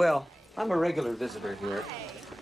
Well, I'm a regular visitor here,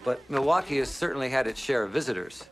but Milwaukee has certainly had its share of visitors.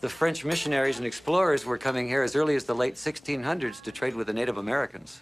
The French missionaries and explorers were coming here as early as the late 1600s to trade with the Native Americans.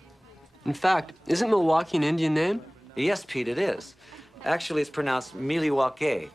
In fact, isn't Milwaukee an Indian name? Yes, Pete, it is. Actually, it's pronounced mill-e-wah-que,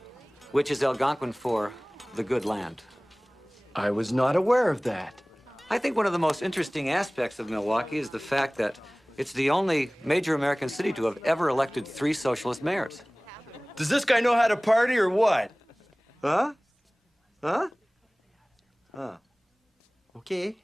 which is Algonquin for the good land. I was not aware of that. I think one of the most interesting aspects of Milwaukee is the fact that it's the only major American city to have ever elected three socialist mayors. Does this guy know how to party or what? Huh? Huh? Huh. Okay.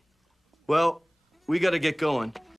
Well, we gotta get going.